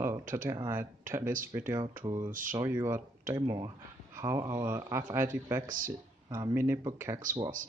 Hello, today I take this video to show you a demo how our RFID Bexy uh, mini bookcase works.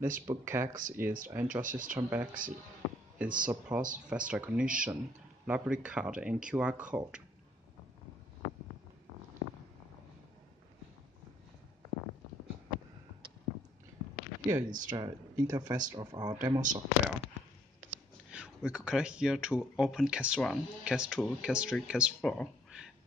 This bookcase is Android system Bexy. It supports face recognition, library card, and QR code. Here is the interface of our demo software. We could click here to open case 1, case 2, case 3, case 4,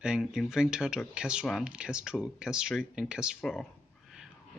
and inventor the case 1, case 2, case 3, and case 4.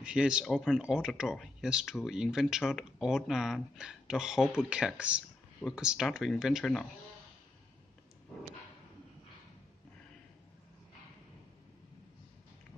Here is open all the door. Here's to inventor all uh, the whole bookcase. We could start to inventory now.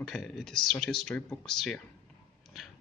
Okay, it is 33 books here.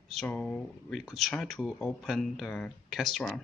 So we could try to open the case 1.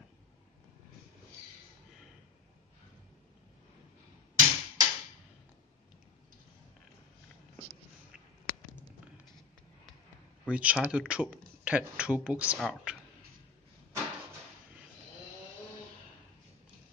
We try to take two books out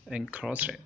and close it.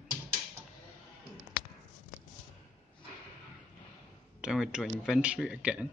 Then we do inventory again.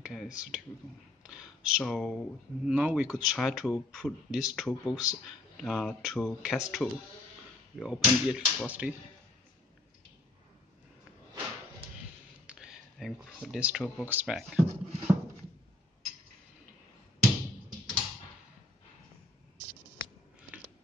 Okay, so typical. So now we could try to put these two books uh, to case 2. We open it firstly. And put these two books back.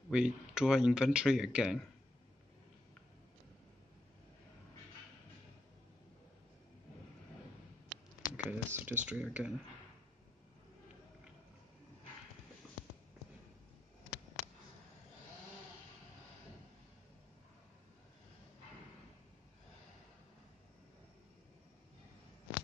We do inventory again. Okay, let's just do it again.